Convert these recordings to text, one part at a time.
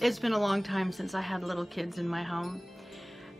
It's been a long time since I had little kids in my home.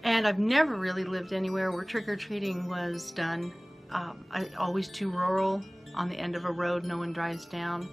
And I've never really lived anywhere where trick-or-treating was done. Um, I, always too rural, on the end of a road no one drives down.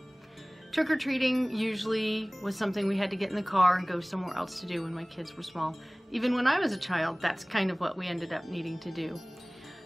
Trick-or-treating usually was something we had to get in the car and go somewhere else to do when my kids were small. Even when I was a child, that's kind of what we ended up needing to do.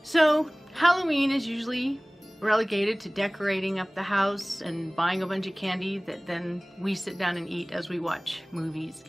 So Halloween is usually relegated to decorating up the house and buying a bunch of candy that then we sit down and eat as we watch movies.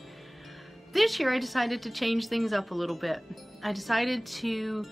This year I decided to change things up a little bit. I decided to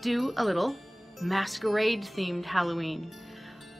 do a little masquerade themed Halloween.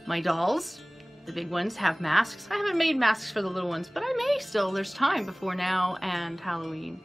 My dolls, the big ones, have masks. I haven't made masks for the little ones, but I may still. There's time before now and Halloween.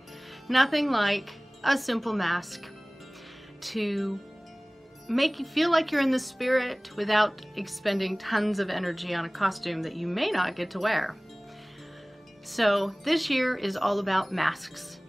Nothing like a simple mask to make you feel like you're in the spirit without expending tons of energy on a costume that you may not get to wear. So this year is all about masks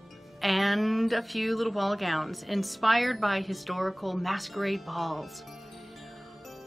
and a few little ball gowns inspired by historical masquerade balls.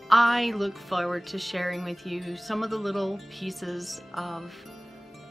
I look forward to sharing with you some of the little pieces of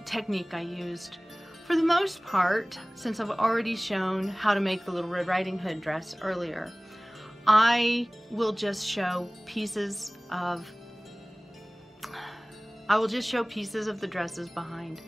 technique I used. For the most part, since I've already shown how to make the Little Red Riding Hood dress earlier, I will just show pieces of I will just show pieces of the dresses behind.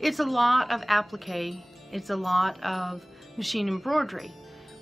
It's a lot of applique, it's a lot of machine embroidery,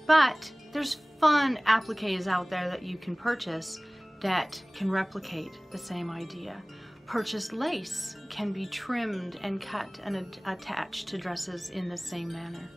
but there's fun appliques out there that you can purchase that can replicate the same idea. Purchased lace can be trimmed and cut and attached to dresses in the same manner.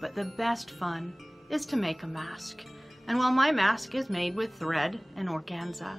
But the best fun is to make a mask. And while my mask is made with thread and organza,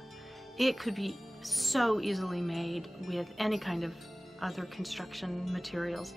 it could be so easily made with any kind of other construction materials.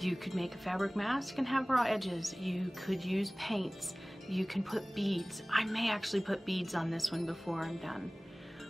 You could make a fabric mask and have raw edges. You could use paints. You can put beads. I may actually put beads on this one before I'm done.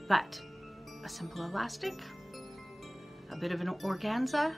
But a simple elastic, a bit of an organza,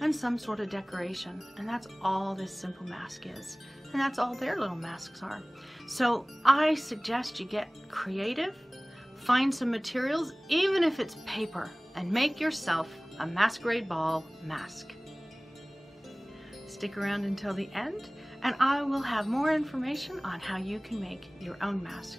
and some sort of decoration. And that's all this simple mask is and that's all their little masks are. So I suggest you get creative, find some materials, even if it's paper, and make yourself a masquerade ball mask. Stick around until the end, and I will have more information on how you can make your own mask.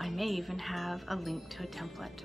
I may even have a link to a template.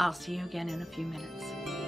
I'll see you again in a few minutes.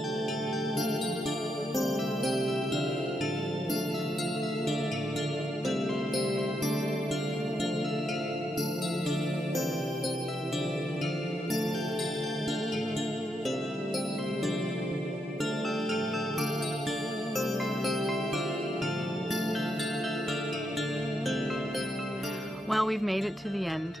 We've made it to the end.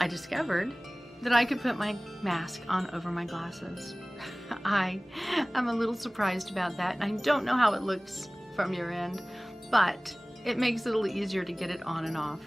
I discovered that I could put my mask on over my glasses. I am a little surprised about that and I don't know how it looks from your end, but it makes it a little easier to get it on and off.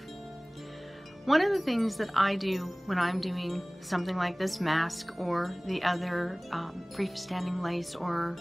One of the things that I do when I'm doing something like this mask or the other um, freestanding lace or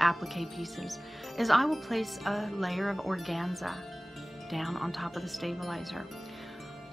applique pieces is I will place a layer of organza down on top of the stabilizer.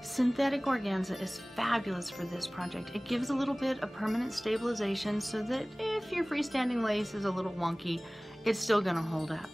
Synthetic organza is fabulous for this project. It gives a little bit of permanent stabilization so that if your freestanding lace is a little wonky, it's still going to hold up.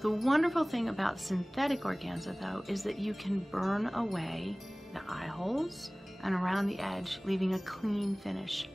The wonderful thing about synthetic organza though is that you can burn away the eye holes and around the edge, leaving a clean finish.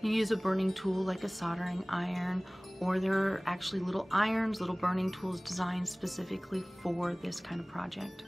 You use a burning tool like a soldering iron or there are actually little irons, little burning tools designed specifically for this kind of project.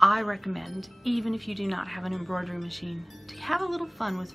I recommend, even if you do not have an embroidery machine, to have a little fun with,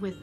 with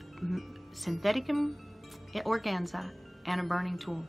synthetic organza and a burning tool.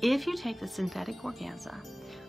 If you take the synthetic organza,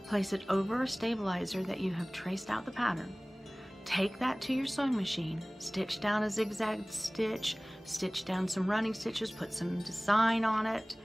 place it over a stabilizer that you have traced out the pattern, take that to your sewing machine, stitch down a zigzag stitch, stitch down some running stitches, put some design on it,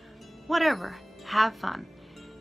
whatever, have fun.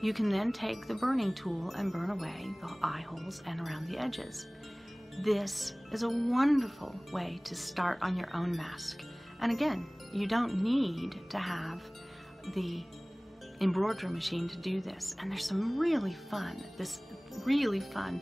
You can then take the burning tool and burn away the eye holes and around the edges. This is a wonderful way to start on your own mask. And again, you don't need to have the embroidery machine to do this. And there's some really fun, this really fun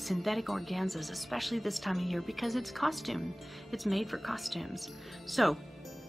synthetic organzas, especially this time of year because it's costume. It's made for costumes. So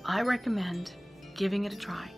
I recommend giving it a try.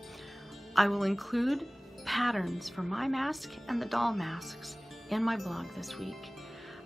I will include patterns for my mask and the doll masks in my blog this week.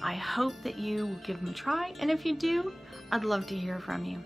I hope that you will give them a try, and if you do, I'd love to hear from you.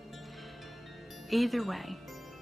Either way,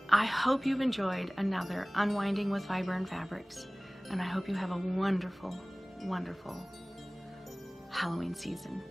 I hope you've enjoyed another Unwinding with Fiber and Fabrics, and I hope you have a wonderful, wonderful Halloween season.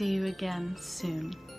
See you again soon.